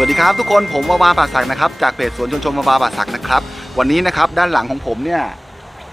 สวัสดีครับทุกคนผมวาวาป่าศักนะครับจากเพจสวนชนชมวาวาป่าศักนะครับวันนี้นะครับด้านหลังของผมเนี่ย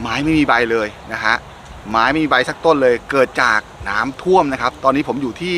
ไม้ไม่มีใบเลยนะฮะไม้ไม่มีใบสักต้นเลย เกิดจากน้ำท่วมนะครับ ตอนนี้ผมอยู่ที่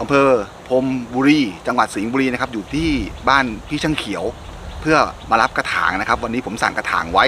อำเภอพรมบุรีจังหวัดสิงห์บุรีนะครับอยู่ที่บ้านพี่ช่างเขียว เพื่อมารับกระถางนะครับ วันนี้ผมสั่งกระถางไว้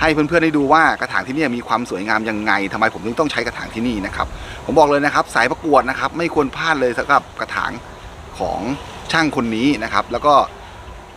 ให้เพื่อนๆได้ดูว่ากระถางที่นี่มีความสวยงามยังไงทำไมผมถึงต้องใช้กระถางที่นี่นะครับผมบอกเลยนะครับ สายประกวดนะครับไม่ควรพลาดเลยสำหรับกระถาง ของช่างคนนี้นะครับ แล้วก็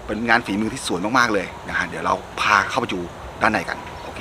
เป็นงานฝีมือที่สวยมากๆเลยนะฮะเดี๋ยวเราพาเข้าไปดูด้านในกันโอเค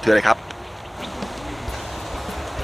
เชิญเลยครับ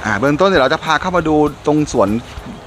อ่าเบื้องต้นเดี๋ยวเราจะพาเข้ามาดูตรงสวน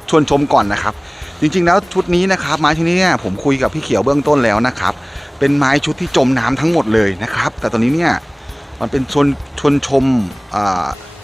ชวนชมก่อนนะครับ จริงๆแล้วชุดนี้นะครับ ไม้ที่นี้เนี่ยผมคุยกับพี่เขียวเบื้องต้นแล้วนะครับ เป็นไม้ชุดที่จมน้ำทั้งหมดเลยนะครับ แต่ตอนนี้เนี่ยมันเป็นชวนชวนชม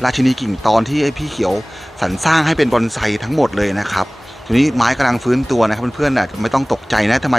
ราชินีกิ่งตอนที่ไอพี่เขียวสรรสร้างให้เป็นบอนไซทั้งหมดเลยนะครับ ทีนี้ไม้กำลังฟื้นตัวนะครับเพื่อนๆน่ะไม่ต้องตกใจนะทำไม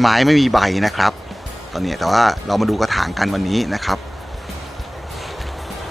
ไม้ไม่มีใบนะครับ ตอนนี้แต่ว่าเรามาดูกระถางกันวันนี้นะครับ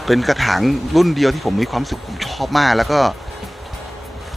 เป็นกระถางรุ่นเดียวที่ผมมีความรู้สึกผมชอบมากแล้วก็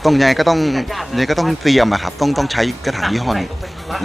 ต้องยังไงก็ต้องยังไงก็ต้องเตรียมอะครับ ต้องต้องใช้กระถางยี่ห้อนี้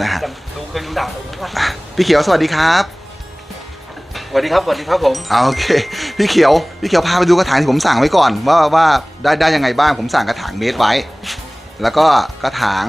นะฮะดูเคยดูดังผมว่าพี่เขียวสวัสดีครับสวัสดีครับสวัสดีครับผมเอาโอเคพี่เขียวพี่เขียวพาไปดูกระถางที่ผมสั่งไว้ก่อน ว่าว่าได้ได้ยังไงบ้างผมสั่งกระถางเมตรไว้ แล้วก็กระถาง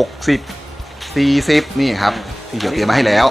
60 40 นี่ครับพี่เขียวเตรียมมาให้แล้ว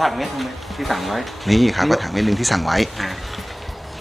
ผ่านเม็ดทำไมที่สั่งไว้ นี่ครับกระถางเมตรหนึ่งที่สั่งไว้ อ่า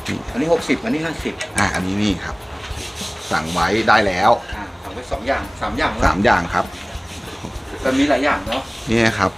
นี่อันนี้หกสิบอันนี้ห้าสิบอะอันนี้นี่ครับ สั่งไว้ได้แล้วอ่าสั่งไว้สองอย่างสามอย่างสามอย่างครับแต่มีหลายอย่างเนาะนี่ครับ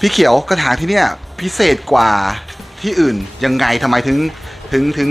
พี่เขียวกระถางที่เนี่ยพิเศษกว่าที่อื่นยังไงทำไมถึงถึงถึง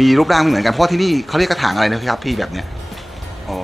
มีรูปร่างไม่เหมือนกันเพราะว่าที่นี่เขาเรียกกระถางอะไรนะครับพี่แบบเนี้ยอ๋อ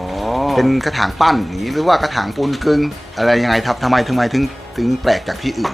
เป็นกระถางปั้นอย่างนี้หรือว่ากระถางปูนกึ่งอะไรยังไงครับทำไมทำไมถึงถึงแปลกจากที่อื่น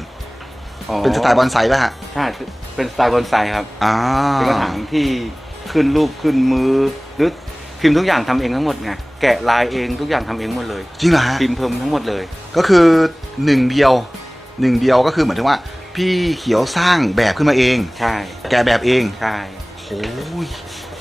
เป็นสไตล์บอนไซป่ะฮะใช่เป็นสไตล์บอนไซครับ อ่าเป็นกระถางที่ขึ้นรูปขึ้นมือ หรือพิมพ์ทุกอย่างทำเองทั้งหมดไงแกะลายเองทุกอย่างทำเองหมดเลย จริงเหรอฮะ พิมพ์เพิ่มทั้งหมดเลย ก็คือหนึ่งเดียวหนึ่งเดียวก็คือเหมือนถึงว่า พี่เขียวสร้างแบบขึ้นมาเอง ใช่แกะแบบเองใช่โอ้ย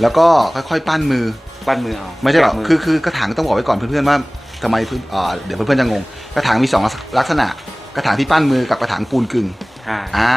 แล้วก็ค่อยๆ ปั้นมือ ปั้นมือเอาไม่ใช่หรอกแกะอคือคือกระถางต้องบอกไว้ก่อนเพื่อนๆว่าทำไมเพื่อนอ่าเดี๋ยวเพื่อนๆจะงง กระถางมีสองลักษณะ กระถางที่ปั้นมือกับกระถางปูนกึ่งใช่อ่า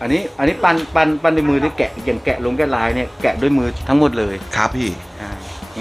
อันนี้อันนี้ปั้นปั้นปั้นด้วยมือด้วยแกะอย่างแกะลงแกะลายเนี่ยแกะด้วยมือทั้งหมดเลยครับพี่อ่า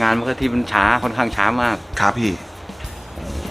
งานมันก็ที่มันช้าค่อนข้างช้ามาก ครับพี่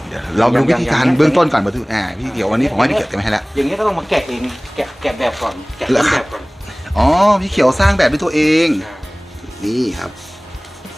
เดี๋ยวเราดูวิธีการอย่างเบื้องต้นก่อนเบอร์ทุอ่าพี่เดี๋ยววันนี้ผมให้พี่เขียวเตรียมให้แล้ว อย่างนี้ก็ต้องมาแกะเองแกะแกะแบบก่อนแกะแล้ต้วนแบบก่อนอ๋อพี่เขียวสร้างแบบด้วยตัวเองอ่านี่ครับส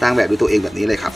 ร้างแบบด้วยตัวเองแบบนี้เลยครับ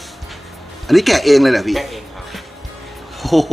อันนี้แกะเองเลยเหรอพี่แกะเองครับโอ้โห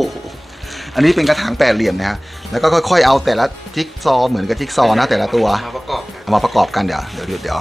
อันนี้เป็นกระถางแปดเหลี่ยมนะฮะแล้วก็ค่อยๆเอาแต่ละจิ๊กซอว์เหมือนกับจิ๊กซอว์นะแต่ละตัวมาประกอบกันเอามาประกอบกันเดี๋ยวเดี๋ยวเดี๋ยวเดี๋ยว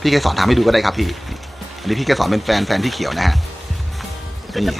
พี่แกสอนทำให้ดูก็ได้ครับพี่นี่อันนี้พี่แกสอนเป็นแฟนแฟนพี่เขียวนะฮะนี่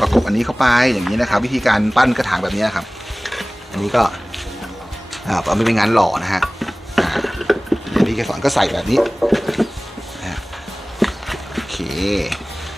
ประกบอันนี้เข้าไปอย่างนี้นะครับ วิธีการปั้นกระถางแบบนี้นะครับ อันนี้ก็อ่าเอาไปเป็นงานหล่อนะฮะอ่าเดี๋ยวพี่แกสอนก็ใส่แบบนี้นะฮะโอ เค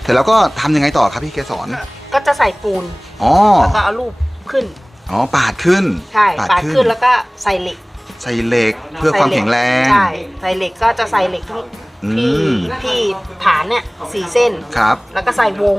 เสร็จแล้วก็ทำยังไงต่อครับพี่แกสอนก็จะใส่ปูนอ๋อแล้วก็เอารูปขึ้น อ๋อปาดขึ้น ใช่ปาดขึ้นแล้วก็ใส่เหล็กใส่เหล็กเพื่อความแข็งแรง ใช่ใส่เหล็กก็จะใส่เหล็กที่อืที่ม ที่ฐานเนี่ยสี่เส้น ครับแล้วก็ใส่วง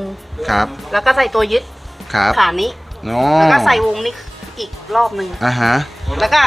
ครับแล้วก็ใส่ตัวยึดครับฐานนี้ อ๋อแล้วก็ใส่วงนี้อีกรอบหนึ่งอ่าฮะแล้วก็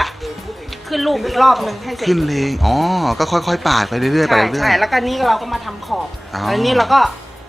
ขึ้นรูปอีกรอบหนึ่งให้เสร็จขึ้นเลงอ๋อ ก็ค่อยๆ ปาดไปเรื่อยๆ ไปใช่เรื่อใช่ยแล้วก็นี่เราก็มาทำขอบอ๋อแล้วนี่เราก็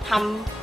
ท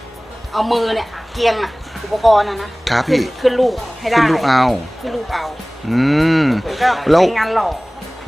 ำเอามือเนี่ยเกียงอะอุปกรณ์อะนะครับขึ้นพี่ขึ้นรูปให้ๆได้ขึ้นลูกเอา ขึ้นรูปเอาอืม แล้วก็แล้ว เป็นงานหล่อ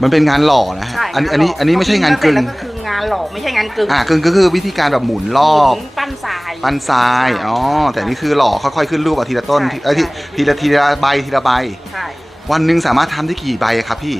มันเป็นงานหล่อนะฮะ ใช่อันนี้งาอันนี้หล่อันนี้ไม่ใช่งานกึ่ง แล้วก็คืองานหล่อไม่ใช่งานกึ่งอ่ากึ่งก็คือวิธีการแบบหมุนรอบ หมุนปั้นทราย ปั้นทราย อ๋อ แต่นี่คือหล่อค่อยๆ ขึ้นรูปเอาทีละต้นใช่ทีเอ้ยทีใช่ ทีละทีละใบทีละใบ ใช่วันหนึ่งสามารถทำได้กี่ใบครับพี่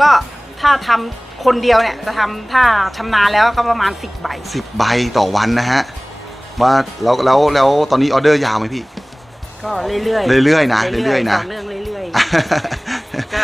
ก็ถ้าทำคนเดียวเนี่ยจะทำถ้าชำนาญแล้วก็ประมาณสิบใบ สิบใบต่อวันนะฮะว่าแล้วแล้วแล้วตอนนี้ออเดอร์ยาวไหมพี่ ก็เรื่อยๆเรื่อยๆนะเรื่อยๆนะ ต่อเนื่องเรื่อยๆก็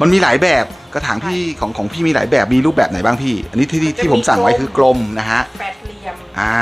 มันมีหลายแบบกระถางพี่ของของพี่มีหลายแบบมีรูปแบบไหนบ้างพี่ อันนี้ที่ที่ที่ผมสั่งไว้คือกลมนะฮะแปดเหลี่ยมอ่า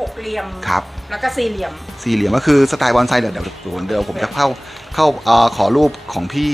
หกเหลี่ยมครับ แล้วก็สี่เหลี่ยม สี่เหลี่ยมก็คือสไตล์บอนไซเดี๋ยวเดี๋ยวเดี๋ยวเดี๋ยวผมจะเข้าเข้าเอ่อขอรูปของพี่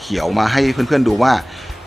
เขียวมาให้เพื่อนๆดูว่า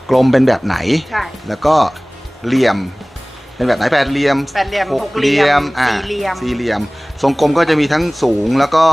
กลมเป็นแบบไหน ใช่ แล้วก็เหลี่ยมเป็นแบบไหนแปดเหลี่ยมแปดเหลี่ยมหหกกเหเหลี่ลี่ยยมมอ่าสี่เหลี่ยม สี่เหลี่ยม ทรงกลมก็จะมีทั้งสูงแล้วก็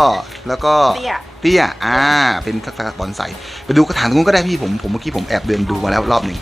แล้วก็เตี้ย เตี้ยอ่า เป็นทักษะบอนไซไปดูกระถางตรงนู้นก็ได้พี่ผมผมเมื่อกี้ผมแอบเดินดูมาแล้วรอบหนึ่ง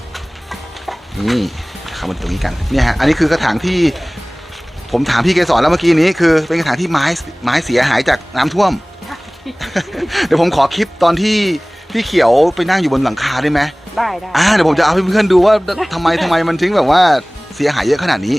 นี่เข้ามาตรงนี้กันเนี่ยฮะอันนี้คือกระถางที่ ผมถามพี่เกสรแล้วเมื่อกี้นี้คือเป็นกระถางที่ไม้ไม้เสียหายจากน้ำท่วม เดี๋ยวผมขอคลิปตอนที่ พี่เขียวไปนั่งอยู่บนหลังคาได้ไหมได้ได้อ่าเดี๋ยวผมจะเอาให้เพื่อนๆดูว่าทำไมทำไมมันถึงแบบว่าเสียหายเยอะขนาดนี้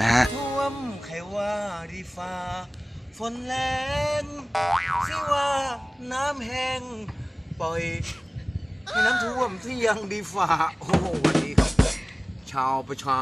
นะฮะท่วมใครว่าดีฟ้าฝนแรงสิว่าน้ำแห้งปล่อยให้น้ำท่วมที่ยังดีฟ้าโอ้โหวันนี้ครับ ชาวประชา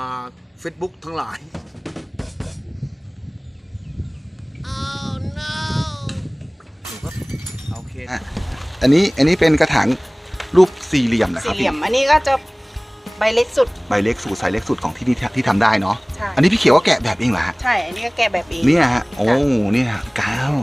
เฟซบุ๊กทั้งหลายโอเค อะอันนี้อันนี้เป็นกระถางรูปสี่เหลี่ยมนะคสี่รับเหลี่ยมอันนี้ก็จะใบเล็กสุด ใบเล็กสุดไซส์เล็กสุดของที่นี่ที่ทำได้เนาะใช่ อันนี้พี่เขียวก็แกะแบบเองเหรอฮะ ใช่ อันนี้ก็แกะแบบเอง เนี่ยฮะ โอ้ เนี่ยฮะกาว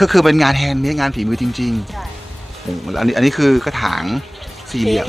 ก็คือเป็นงานแฮนด์เมดงานฝีมือจริงใช่ๆโอ้แล้วอันนี้อันนี้คือกระถางสี่เหลี่ยม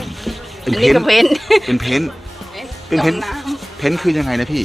เป็นอันเพ้นี้นก็ท์เพ้นท์เป็นเพ้นท์ เป็นเพ้นท์จมำเพ้นท์คือยังไงนะพี่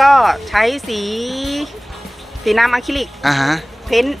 ก็ใช้สี สีน้ำอะคริลิก อ่าฮะ เพ้นท์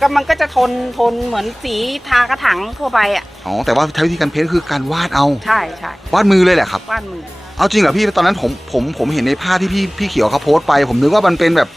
ก็มันก็จะทนทนเหมือนสีทากระถางทั่วไปอะอ๋อแต่ว่าใช้วิธีการเพ้นท์คือการวาดเอา ใช่ใช่วาดมือเลยแหละครับวาดมือเอาจริงเหรอพี่ตอนนั้นผมผมผมเห็นในภาพที่พี่พี่เขียวเขาโพสต์ไป ผมนึกว่ามันเป็นแบบ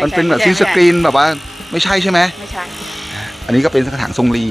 ไมันเป็นแบบใช่ซีสกรีนแบบว่าไม่ใช่ใช่ไหมไม่ใช่อันนี้ก็เป็นกระถางทรงรี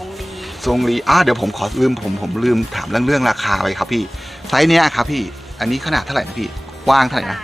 มงดีทรงรีอ่าเดี๋ยวผมขอลืมผมผมลืมถามเรื่องเรื่องราคาไปครับพี่ไซส์เนี้ยครับพี่อันนี้ขนาดเท่าไหร่นะพี่กว้างเท่าไหร่นะ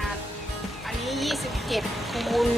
อันนี้ 27คูณ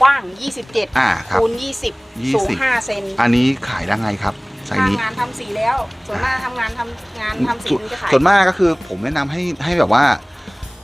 กว้าง27อ่าครับคูณ20 20สูง5เซนอันนี้ขายได้ไงครับไซส์ถ้านี้งานทำสีแล้ว ส่วนมากทำงานทำงานทำสีส่วนมันจะขาย ส่วนมากก็คือผมแนะนำให้ให้แบบว่า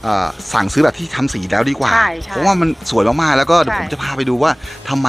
เอ่อสั่งซื้อแบบที่ทำสีแล้วดีกว่า ใช่ใช่เพราะว่ามันสวยมากๆแล้วก็เดี๋ยวใช่ ผมจะพาไปดูว่าทำไม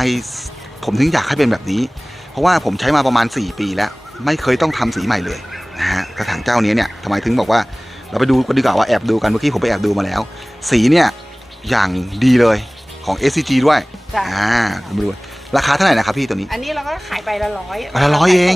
ผมถึงอยากให้เป็นแบบนี้ เพราะว่าผมใช้มาประมาณ 4 ปีแล้ว ไม่เคยต้องทำสีใหม่เลยนะฮะกระถางเจ้านี้เนี่ยทำไมถึงบอกว่าเราไปดูกันดีกว่าว่าแอบดูกันเมื่อกี้ผมไปแอบดูมาแล้ว สีเนี่ยอย่างดีเลย ของ SCG ด้วยจ้ะ อ่ามาดูราคาเท่าไหร่นะครับพี่ตัวนี้อันนี้เราก็ขายใบละร้อยใบละร้อยเอง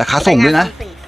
ราคาส่งด้วยนะ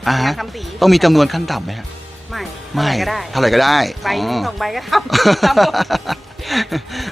อ่าฮะ งานทำสีต้องมีจำนวนขั้นต่ำไหมฮะไม่ไม่เท่าไหร่ก็ได้เท่าไหร่ก็ได้ใบหนึ่งอ๋อสองใบก็ทำทำหมด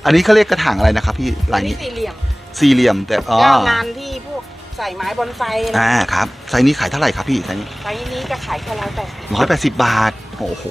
อันนี้เขาเรียกกระถางอะไรนะครับพี่อัลานยนี้นี้สี่เหลี่ยมสี่เหลี่ยมแต่อ๋อก็งานที่พวกใส่ไม้บอนไซอะไรอ่าครับไซส์นี้ขายเท่าไหร่ครับพี่ไซส์นี้ ไซส์นี้ก็ขายแค่ร้อยแปดสิบร้อยแปดสิบบาท โอ้โห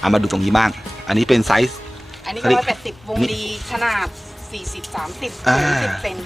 เอามาดูตรงนี้บ้าง อันนี้เป็นไซส์ อันนี้เขาก็เรียร้กอยแปดสิบวงดีขนาดสี่สิบสามสิบอ่าสูงสิบเซน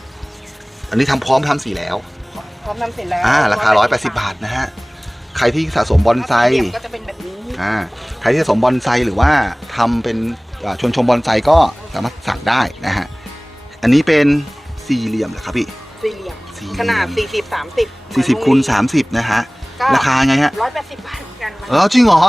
อันนี้ทำพร้อมทำสีแล้ว พร้อมนำเสร็จแล้วอ่า ราคาร้อยแปดสิบบาทนะฮะ ใครที่สะสมบอนไซสี่เหลี่ยมก็จะเป็นแบบนี้ อ่า ใครที่สะสมบอนไซหรือว่าทำเป็นอ่าชวนชมบอนไซก็สามารถสั่งได้นะฮะ อันนี้เป็นสี่เหลี่ยมเหรอครับพี่ สี่เหลี่ยม สี่เหลี่ยม ขนาดสี่สิบสามสิบสี่สิบคูณสามสิบนะฮะ ราคาไงฮะ ร้อยแปดสิบบาทเหมือนกันเออจริงเหรอ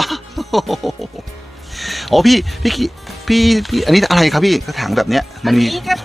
โอ้พี่พี่ขี้ พี่พี่อันนี้อะไรครับพี่กระถางแบบเนี้ยอัมันนมี นี้ก็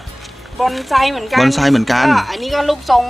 บอนไซเหมือนกันบอนไซเหมือนกัน อันนี้ก็รูปทรง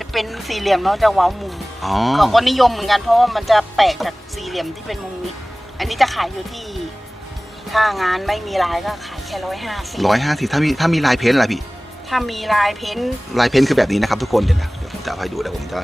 จะเป็นสี่เหลี่ยมเนาะจะเว้ามุมอ๋อเขาก็นิยมเหมือนกันเพราะว่ามันจะแปลกจากสี่เหลี่ยมที่เป็นมุมนี้ อันนี้จะขายอยู่ที่ ถ้างานไม่มีลายก็ขายแค่ร้อยห้าสิบร้อยห้าสิบถ้ามีถ้ามีลายเพ้นท์ล่ะพี่ ถ้ามีลายเพ้นท์ลายเพ้นท์คือแบบนี้นะครับทุกคนเดี๋ยวนะเดี๋ยวผมจะเอาให้ดูเดี๋ยวผมจะ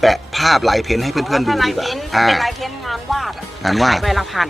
แปะภาพลายเพ้นท์ให้เพื่อนๆดูถ้าลายดีกว่าเพ้นท์อ่า เป็นลายเพ้นท์งานวาดอะงานวาด ขยใบละพัน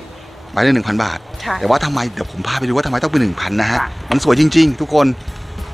ใบละหนึ่งพันบาทใช่แต่ว่าทำไมเดี๋ยวผมพาไปดูว่าทำไมต้องเป็นหนึ่งพันนะฮะ ค่ะ มันสวยจริง ๆ ทุกคน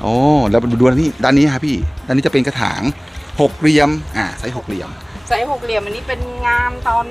โอ้แล้วมาดูด้านนี้ด้านนี้ฮะพี่ ด้านนี้จะเป็นกระถางหกเหลี่ยม อ่าไซส์หกเหลี่ยม ไซส์หกเหลี่ยมอันนี้เป็นงานตอน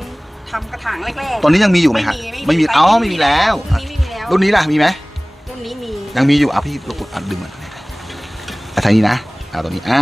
ทำกระถางแรกๆตอนนี้ยังมีอยู่ไหมฮะไม่มีไซส์อ๋อไม่มีแล้วรุ่นนี้ไม่มีแล้วรุ่นนี้ล่ะมีไหม รุ่นนี้มี ยังมีอยู่อะพี่ลองกดอะดึงมันอะทางนี้นะอ่าตัวนี้อ่า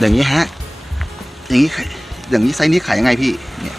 อย่างนี้ฮะ อย่างนี้ขายอย่างนี้ไซส์นี้ขายยังไงพี่ เนี่ย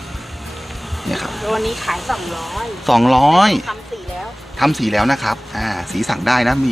เนี่ยครับตัวนี้ขายสองร้อยสองร้อยทำสีแล้วทำสีแล้วนะครับ อ่า สีสั่งได้นะ มี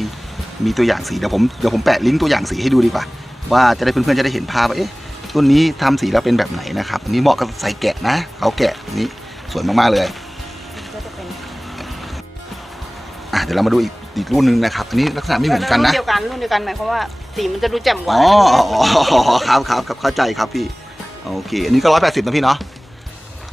มีตัวอย่างสี เดี๋ยวผม เดี๋ยวผมแปะลิงก์ตัวอย่างสีให้ดูดีกว่า ว่าจะได้เพื่อนๆจะได้เห็นภาพว่า เอ๊ะตัวนี้ทำสีแล้วเป็นแบบไหนนะครับ อันนี้เหมาะกับใส่แกะนะเขาแกะอันนี้สวยมากๆเลยก็จะเป็นอะเดี๋ยวเรามาดูอีกอีกรุ่นหนึงนะครับ อันนี้ลักษณะไม่เหมือนกันนะรุ่นเดียวกัน รุ่นเดียวกันหมายความว่าสีมันจะดูแจ่มกว่า อ๋ออ๋ออ๋อครับครับครับเข้าใจครับพี่ โอเค อันนี้ก็ร้อยแปดสิบนะพี่เนาะ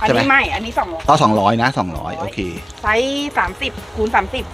อันใช่ไหมนี้ไม่ อันนี้สองร้อย ก็สองร้อยนะสองร้อยโอเค ไซส์สามสิบคูณสามสิบ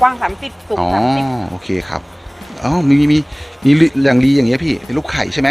กว้างสามสิบสูงอ๋อ สามสิบโอเคครับอ๋อมีมีมีอย่างดีอย่างเงี้ยพี่เป็นลูกไข่ใช่ไหม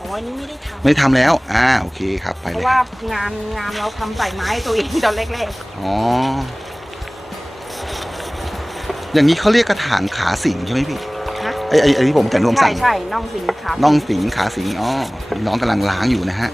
โอ้ยนี่ไม่ได้ทไม่ทำแล้ว อ่า โอเคครับ ไปเพเลยราะว่างานงานเราทำใส่ไม้ตัวเองตอนแรกอ๋อ อย่างนี้เขาเรียกกระถางขาสิงใช่ไหมพี่ๆนะไอ้ไอ้ไอ้ที่ผมแกะรวมใช่สั่ง ใช่น่องสิงขาน่องสิงขาสิงอ๋อน้องกำลังล้างอยู่นะฮะ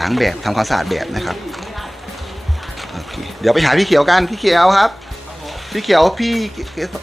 ล้างแบบทำความสะอาดแบบนะครับโอ เคเดี๋ยวไปหาพี่เขียวกันพี่เขียวครับ พี่เขียวพี่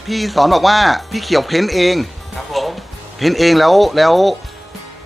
พี่สอนบอกว่าพี่เขียวเพ้นท์เอง ครับผมเพ้นท์เองแล้วแล้ว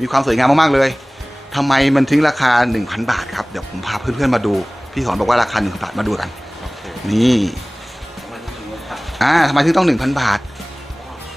มีความสวยงามมากๆเลยทำไมมันถึงราคา 1,000 บาทครับเดี๋ยวผมพาเพื่อนๆมาดู พี่สอนบอกว่าราคา1,000บาทมาดูกันโอเคนี่ทำไมต้องหนึ่งพันบาทอ่าทำไมถึงต้อง 1,000 บาท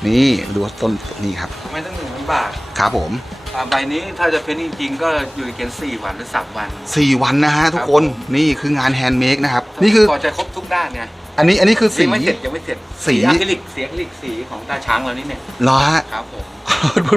นี่มาดูต้นนี่ครับทำไมต้องหนึ่งพันบาทครับผมอ่าใบนี้ถ้าจะเพ้นจริงๆ ก็อยู่เกณฑ์สี่วันหรือสามวัน4วันนะฮะทุกคนนี่คืองานแฮนด์เมดนะครับ นี่คือพอจะครบทุกด้านไงอันนี้อันนี้คือสี ยังไม่เสร็จยังไม่เสร็จสี อะคริลิกสีอะคริลิกสีของตาช้างเรานี่เนี่ยเหรอฮะ ครับผม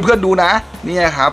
เพื่อนๆดูนะ เนี่ยครับ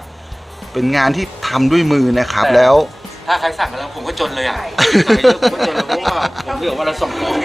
เป็นงานที่ทำด้วยมือนะครับแต่ แล้ว ถ้าใครสั่งกันแล้วผมก็จนเลยอะสั่งไปเยอะผมก็จนเลยเพราะว่าผมเหลือวันละสองร้อย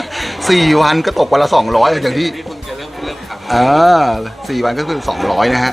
4วันก็ตกวันละ200อย่างที่ นี่เพิ่งจะเริ่มเริ่มทำ อ่าสี่วันก็คือ200นะฮะ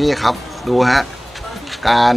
นี่ครับ ดูฮะ การ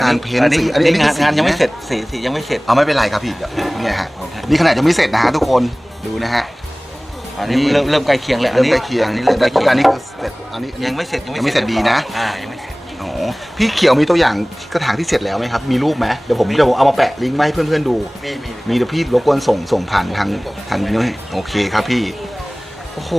การเพ้นท์สีอันนี้งานคืองานยังไม่ะเสร็จสีสียังไม่เสร็จ เอาไม่เป็นไรครับพี่เดี๋ยวเนี่ยฮะนี่ขนาดยังไม่เสร็จนะฮะทุกคนดูนะฮะ อันนี้นี่ เริ่มเริ่มใกล้เคียงเลยอันเริ่มนี้ใกล้เคียงอันนี้เริ่เริ่มมใกใกล้ล้เคีเคียยงงอันนี้คือเสร็จอันนี้อันนี้ ยังไม่เสร็จยังไม่เสร็จดีนะ อ่ายังไม่เสร็จอ๋อพี่เขียวมีตัวอย่างกระถางที่เสร็จแล้วไหมครับ มีรูปไหมเดี๋ยวผมเดี๋ยวผมเอามาแปะลิงก์มาให้เพื่อนๆดู มีมีมีเดี๋ยวพี่รบกวนส่งส่งผ่านทางทางนี้ให้โอเคครับพี่ โอ้โห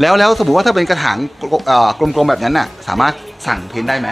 แล้วแล้วสมมติว่าถ้าเป็นกระถางเอ่อกลมๆแบบนั้นน่ะ สามารถสั่งเพ้นท์ได้ไหม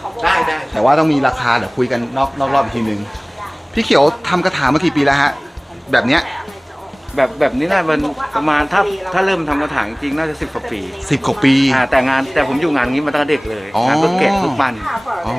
แล้วเขาบอกได้ว่าได้แต่ว่าต้องมีราคาเดี๋ยวคุยกันนอกนอกรอบอีกทีนึง พี่เขียวทำกระถางมากี่ปีแล้วฮะ แบบเนี้ยแบบแบบนี้น่ามันประมาณถ้าถ้าเริ่มทำกระถางจริงน่าจะสิบกว่าปีสิบกว่าปี อ่าแต่งานแต่ผมอยู่งานนี้มาตั้งแต่เด็กเลยอ๋อ งานก็แกะลูกปั้นอ๋อ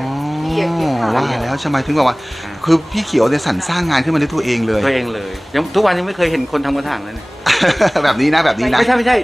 ว่าแล้วใช่ไหมถึงบอกว่า อ่า คือพี่เขียวเนี่ยสรรสร้างงานขึ้นมาด้วยตัวเองเลย ตัวเองเลยยังทุกวันยังไม่เคยเห็นคนทำกระถางเลยเนี่ย แบบนี้นะแบบนี้นะ ไม่ใช่ไม่ใช่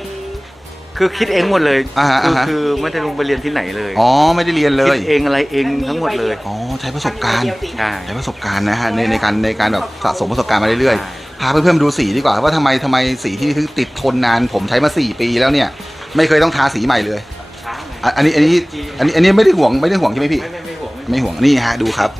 คือคิดเองหมดเลยอ่าฮะคืออ่าฮะ คือไม่ได้ลงไปเรียนที่ไหนเลยอ๋อไม่ได้เรียนเลยคิดเองอะไรเองทั้งหมดเลยอ๋อใช้ประสบการณ์ ใช่ ใช้ประสบการณ์นะฮะในในการในการแบบสะสมประสบการณ์มาเรื่อยใช่ ๆ พาเพื่อนๆมาดูสีดีกว่าว่าทำไมทำไมสีที่นี่ถึงติดทนนานผมใช้มา 4 ปีแล้วเนี่ย ไม่เคยต้องทาสีใหม่เลยช้างอะอันนี้อันนี้อันนี้อันนี้ไม่ได้ห่วงไม่ได้ห่วงใช่ไหมพี่ ไม่ไม่ไม่ห่วงไม่ห่วงนี่ฮะดูครับ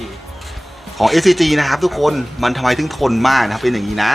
ของ SCG นะครับทุกคนมันทำไมถึงทนมากนะครับเป็นอย่างนี้นะ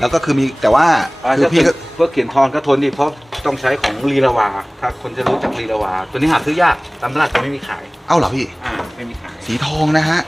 แล้วก็คือมีแต่ว่าอ่าคือถ้าพี่เกิก็ดพวกเขียนทอนก็ทนดิเพราะ ต้องใช้ของลีลาวา ถ้าคนจะรู้จักลีลาวา ตัวนี้หาซื้อยากตามตลาดจะไม่มีขาย เอ้าเหรอพี่ อ่าไม่มีขาย สีทองนะฮะ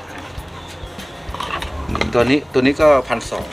ตัวนี้ตัวนี้ก็พันสอง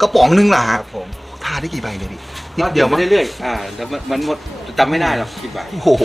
กระป๋องนึงเหรอคฮะรับผมทาได้กี่ใบเลยพี่นิดเดียวมาเรื่อยๆอ่าแล้วมันมันหมดจำไม่ได้หรอกกี่ใบโอ้โห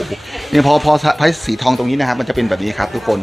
เนี่ยพอพอใช้สีทองตรงนี้นะครับมันจะเป็นแบบนี้ครับ ทุกคน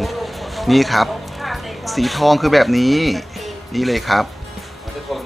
นี่ครับ สีทองคือแบบนี้ นี่เลยครับ มันจะทน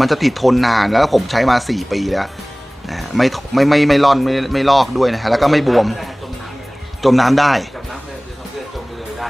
มันจะติดทนนานแล้วผมใช้มา 4 ปีแล้ว นะฮะไม่ไม่ไม่ไม่ร่อนไม่ไม่ลอกด้วยนะฮะแล้วก็ไม่บวมจมน้ำเลยจมน้ำได้ จมน้ำเลยจะทำเลือดจมไปเลยได้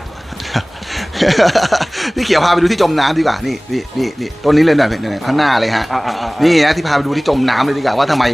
พี่เขียวพาไปดูที่จมน้ำดีกว่านี่นี่นี่นี่ต้นนี้เลยหน่อยหน่อยข้างหน้าเลยฮะ อ่าอ่าอ่านี่นะที่พาไปดูที่จมน้ำเลยดีกว่าว่าทำไม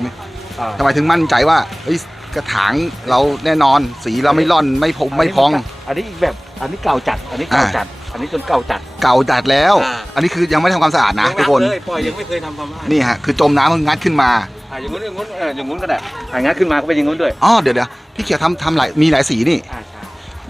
อ่าทำไมถึงมั่นใจว่าเฮ้ยกระถางเราแน่นอนสีเราไม่ร่อนไม่พงไม่พอง อันนี้อีกแบบอันนี้เก่าจัด อันนี้เก่าจัด อันนี้จนเก่าจัด เก่าจัดแล้ว อ่า อันนี้คือยังไม่ทำความสะอาดนะทุกคนเลยปล่อยยังไม่เคยทำความสะอาดนี่ฮะคือจมน้ำมันงัดขึ้นมา อ่าอย่างงู้นอย่างงู้นเอออย่างงู้นก็ได้อ่างั้นขึ้นมาก็เป็นอย่างงู้นด้วยอ๋อเดี๋ยวเดี๋ยวพี่เขียวทำทำหลายมีหลายสีนี่ อ่าใช่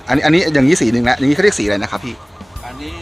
อันนี้อันนี้อย่างนี้สีหนึ่งแล้วอย่างนี้เขาเรียกสีอะไรนะครับพี่อันนี้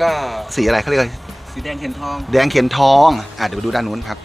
ก็สีอะไรเขาเรียกอะไรสีแดงเข็นทองแดงเข็นทองอะเดี๋ยวไปดูด้านนู้นครับ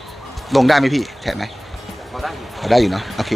ลงได้ไหมพี่แฉะไหม พอได้อยู่พอได้อยู่เนาะโอเค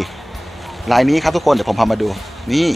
ลายนี้ครับทุกคนเดี๋ยวผมพามาดู นี่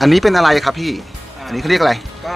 อันนี้เป็นอะไรครับพี่ อันนี้เขาเรียกอะไรก็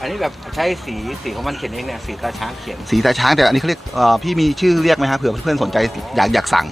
อันนี้แบบใช้สีสีของมันเขียนเองเนี่ยสีตาช้างเขียนสีตาช้างแต่อันนี้เขาเรียกเอ่อพี่มีชื่อเรียกไหมฮะเผื่อเพื่อนๆสนใจอยากอยากสั่ง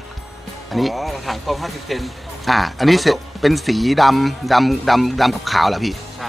อันนี้อ๋อกระถางกลม50เซน อ่า อันนี้เสเป็นสีดำดำดำดำกับขาวเหรอพี่ ใช่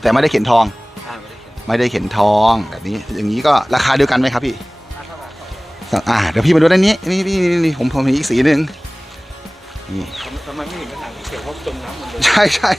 แต่ไม่ได้เข็นทอง ใช่ไม่ได้เขียนไม่ได้เข็นทองแบบนี้ อย่างนี้ก็ราคาเดียวกันไหมครับพี่ อ่าเท่าไหร่สั่งอ่าเดี๋ยวพี่มาดูด้านนี้นี่นี่นี่นี่ผมผมมีอีกสีหนึ่งนี่ทำทำไมไม่เห็นกระถางเขียวเพราะจมน้ำหมันเลยใช่ใช่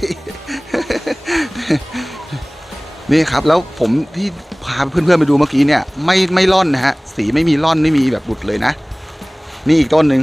นี่ครับแล้วผมที่พาเพื่อนๆไปดูเมื่อกี้เนี่ย ไม่ไม่ร่อนนะฮะสีไม่มีร่อนไม่มีแบบหลุดเลยนะ นี่อีกต้นหนึ่ง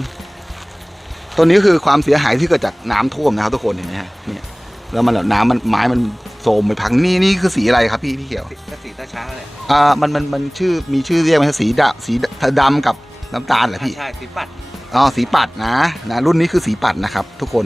ต้นนี้คือความเสียหายที่เกิดจากน้ำท่วมนะครับทุกคนเห็นไหมฮะเนี่ยแล้วมันแบบน้ำมันไม้มันโทรมไปพังนี่นี่คือสีอะไรครับพี่พี่เขียวสีก็สีตาช้างแหละอ่ามันมันมันชื่อมีชื่อเรียกไหมครับสีดำสีดำกับน้ำตาลเหรอพี่ใช่สีปัดอ๋อสีปัดนะนะรุ่นนี้คือสีปัดนะครับ ทุกคน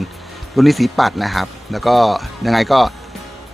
รุ่นนี้สีปัดนะครับ แล้วก็ยังไงก็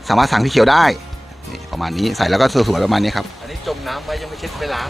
สามารถสั่งพี่เขียวได้นี่ ประมาณนี้ใส่แล้วก็สวยๆประมาณนี้ครับอันนี้จมน้ำไว้ยังไม่เช็ดไปล้าง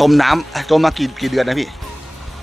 ต้มน้ำต้มมากี่กี่เดือนนะพี่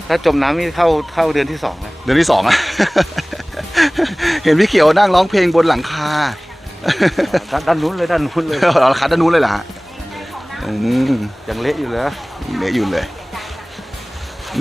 ถ้าจมน้ำนี่เข้าเข้าเดือนที่สองนะเดือนที่สองอะ เห็นพี่เขียวนั่งร้องเพลงบนหลังคา ด้านด้านนู้นเลยด้านนู้นเลยเราคัดด้านนู้นเลยเหรอฮะอืม ยังเละอยู่เลยเละอยู่เลย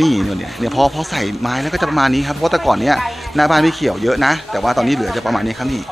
นี่เนี่ยเนี่ยพอพอใส่ไม้แล้วก็จะประมาณนี้ครับเพราะแต่ก่อนเนี้ยหน้าบ้านพี่เขียวเยอะนะ แต่ว่าตอนนี้เหลือจะประมาณนี้ครับนี่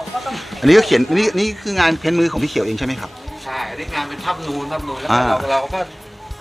อันนี้ก็เขียนอันนี้นี่คืองานเพ้นท์มือของพี่เขียวเองใช่ไหมครับ ใช่อันนี้งานเป็นทับนูนทับนูนแล้วอ่า เราเราก็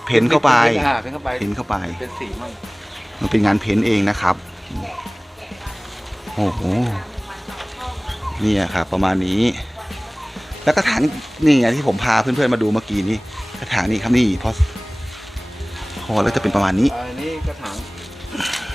เพ้นท์เข้าไปอ่เพ้นเข้าไปเพ้นท์เข้าไป เป็นสีมั่งมันเป็นงานเพ้นท์เองนะครับ โอ้โห เนี่ยครับ ประมาณนี้ แล้วกระถางนี่ไงที่ผมพาเพื่อนๆมาดูเมื่อกี้นี้กระถางนี่ครับนี่พอพอแล้วจะเป็นประมาณนี้ อันนี้กระถาง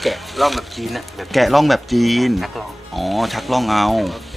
แกะร่องแบบจีนนะแบบแกะร่องแบบจีนนักร่องอ๋อชักร่องเอาอ๋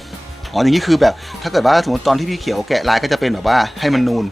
ออย่างนี้คือแบบถ้าเกิดว่าสมมติตอนที่พี่เขียวแกะลายก็จะเป็นแบบว่าให้มันนูน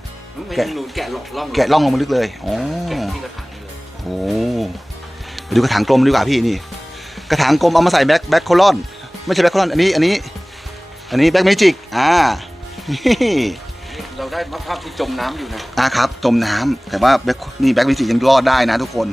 ไม่แกะใช่นูนแกะร่องร่องแกะร่องลงมาลึกเลยอ๋อแกะที่กระถางนี่เลยโอ้ไปดูกระถางกลมดีกว่าพี่นี่ กระถางกลมเอามาใส่แบ็คแบ็คโคลอน ไม่ใช่แบ็คโคลอนอันนี้อันนี้ อันนี้แบ็คเมจิกอ่านี่เราได้มะพร้าวที่จมน้ำอยู่นะอ่าครับจมน้ำแต่ว่าแบ็คนี่แบ็คเมจิกยังรอดได้นะทุกคน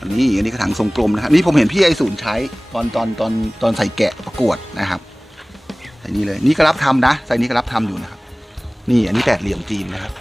อันนี้อันนี้กระถางทรงกลมนะครับนี่ผมเห็นพี่ไอศูนย์ใช้ตอนตอนตอนตอนใส่แกะประกวดนะครับใส่นี่เลยนี่ก็รับทำนะ ใส่นี่ก็รับทำอยู่นะครับ นี่อันนี้แปดเหลี่ยมจีนนะครับ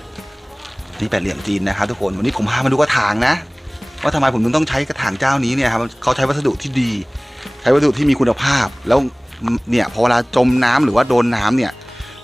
นี่แปดเหลี่ยมจีนนะครับทุกคนวันนี้ผมพามาดูกระถางนะ ว่าทำไมผมถึงต้องใช้กระถางเจ้านี้เนี่ยครับเขาใช้วัสดุที่ดี ใช้วัสดุที่มีคุณภาพ แล้วเนี่ยพอเวลาจมน้ำหรือว่าโดนน้ำเนี่ย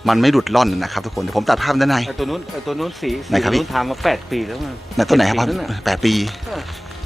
มันไม่หลุดล่อนนะครับทุกคนเดี๋ยวผมตัดภาพด้านในไอตัวนู้นไอตัวนู้นสีไหนครับพี่สีนู้นทำมาแปดปีแล้วมันไหนต้นไหนครับเจ็ดปีแล้วน่ะแปดปี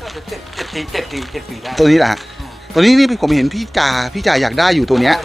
น่าจะเจ็ดเจ็ดปีเจ็ดปีเจ็ดปีได้ตัวนี้แหละฮะตัวนี้นี่ผมเห็นพี่จ่าพี่จ่าอยากได้อยู่ตัวเนี้ย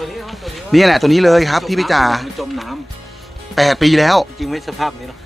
ตัว นี้ตัวนี้นี่แหละตัวนี้เลยครับที่พี่จ่ามันจมน้แปดปีแล้วำจริงไม่สภาพนี้หรอก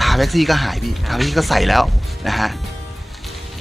ทาแว็กซี่ก็หายพี่ทาแว็กซี่ก็ใส่แล้วนะฮะ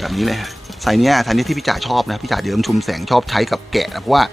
แบบนี้เลยฮะใส่เนี้ยทันนี้ที่พี่จ่าชอบนะพี่จ่าเดิมชุมแสงชอบใช้กับแกะนะเพราะว่า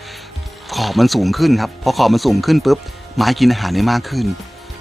ขอบมันสูงขึ้นครับพอขอบมันสูงขึ้นปุ๊บไม้กินอาหารได้มากขึ้น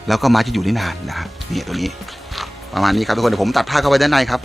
แล้วก็ไม้จะอยู่ได้นานนะครับนี่ตัวนี้ ประมาณนี้ครับทุกคนเดี๋ยวผมตัดผ้าเข้าไปด้านในครับ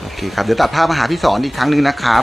โอเคครับเดี๋ยวตัดผ้ามาหาพี่สอนอีกครั้งหนึ่งนะครับ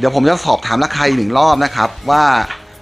เดี๋ยวผมจะสอบถามราคาอีกหนึ่งรอบนะครับ ว่า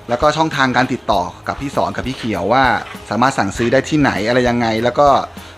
แล้วก็ช่องทางการติดต่อกับพี่สอนกับพี่เขียวว่า สามารถสั่งซื้อได้ที่ไหนอะไรยังไง แล้วก็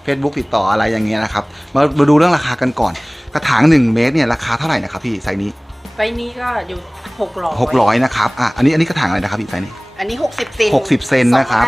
Facebook ติดต่ออะไรอย่างเงี้ยนะครับ มามาดูเรื่องราคากันก่อน กระถาง 1 เมตรเนี่ยราคาเท่าไหร่นะครับพี่ไซส์นี้ไฟนี้ก็อยู่หกร้อย600นะครับอะอันนี้อันนี้กระถางอะไรนะครับพี่ไซส์นี้ อันนี้หกสิบเซน60 เซนนะครับ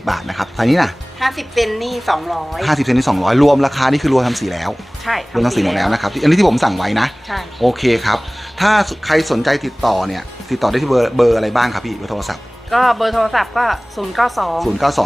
250 บาทนะครับไซส์นี้นะ ห้าสิบเซนนี่สองร้อย50เซนนี่200 รวมราคานี่คือรวมทำสีแล้ว ใช่รวมทำสีหมดแล้วนะครับอันนี้ที่ผมสั่งไว้นะ ใช่ โอเคครับ ถ้าใครสนใจติดต่อเนี่ย ติดต่อได้ที่เบอร์เบอร์อะไรบ้างครับพี่เบอร์โทรศัพท์ ก็เบอร์โทรศัพท์ก็ศูนย์เก้าสอ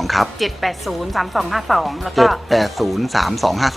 ง092 ครับเจ็ดแปดศูนย์สามสองห้าสองแล้วก็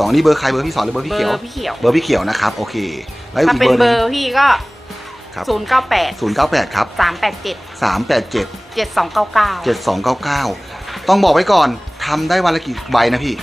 7803252 นี่เบอร์ใครเบอร์พี่สอนหรือเบอร์เบพี่อเขียวร์พี่เขียว เบอร์พี่เขียวนะครับ โอเค แล้วอีถ้ากเป็นเบอร์หเบนึองร์พี่ก็ครับศูนย์เก้าแปด098 ครับสามแปดเจ็ด387เจ็ดสองเก้าเก้า7299 ต้องบอกไว้ก่อน ทำได้วันละกี่ใบนะพี่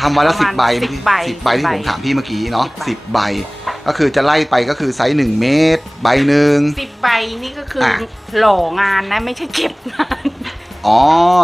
ทำวันละสิบใบสินะบพี่ใบสิบใบที่ผมถามพี่เมื่อกี้เนาะสิสิบบใบใบ ก็คือจะไล่ไปก็คือไซส์หนึ่งเมตร ใบหนึ่งสิบใบนี่ก็คืออะหล่องานนะไม่ใช่เก็บงานอ๋อ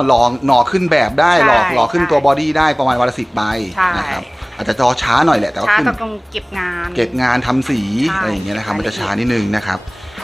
หลอหน่อขึ้นแบบได้ใช่หลอกหล่อขึ้นใช่ตัวบอดี้ได้ประมาณวันละสิบใบใช่นะครับอาจจะจอช้าหน่อยแหละแต่ว่าช้าขึ้นก็ต้องเก็บงาน เก็บงานทำสีใช่อะไรอย่างเงี้ยนะครับ มันจะรายละเอียดช้านิดนึงนะครับ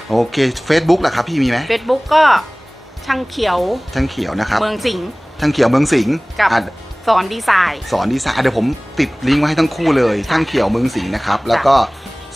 โอเค Facebook ล่ะครับพี่มีไหมเฟซบุ๊กก็ช่างเขียว ช่างเขียวนะครับ เมืองสิงห์ ช่างเขียวเมืองสิงห์กับ อะสอนดีไซน์ สอนดีไซน์อะเดี๋ยวผมติดลิงก์ไว้ให้ทั้งคู่เลยช่างเขียวเมืองสิงห์นะครับแล้วก็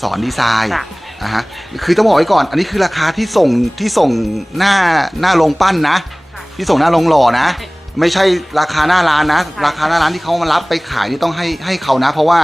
สอนดีไซน์จ้ะ อะฮะคือต้องบอกไว้ก่อน อันนี้คือราคาที่ส่งที่ส่งหน้าหน้าโรงปั้นนะค่ะที่ส่งหน้าโรงหล่อนะใช่ไม่ใช่ราคาหน้าร้านนะใช่ราคาหน้าร้านที่เขามารับไปขายนี่ต้องให้ให้เขานะ เพราะว่า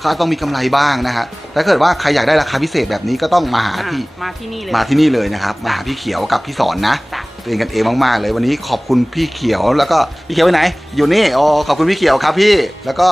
เขาต้องมีกำไรบ้างนะฮะถ้าเกิดว่าใครอยากได้ราคาพิเศษแบบนี้ก็ต้องมาหาอะที่ มาที่นี่เลย มาที่นี่เลยนะครับ มาหาพี่เขียวกับพี่สอนนะ จ้ะ เป็นกันเองมากๆเลยวันนี้ขอบคุณพี่เขียวแล้วก็พี่เขียวไปไหน อยู่นี่อ๋อขอบคุณพี่เขียวครับพี่แล้วก็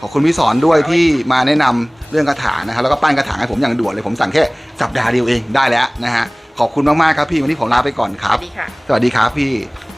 ขอบคุณพี่สอนด้วยที่มาแนะนำเรื่องกระถางนะครับแล้วก็ปั้นกระถางให้ผมอย่างด่วนเลยผมสั่งแค่สัปดาห์เดียวเองได้แล้วนะฮะขอบคุณมากๆครับพี่วันนี้ผมลาไปก่อนคสรับวัสดีค่ะสวัสดีครับพี่ค